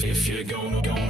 If you're gonna, gonna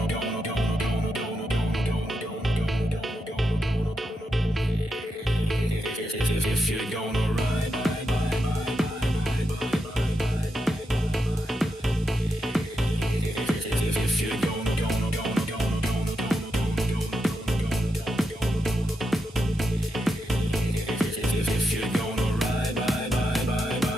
you're gonna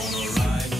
gonna ride.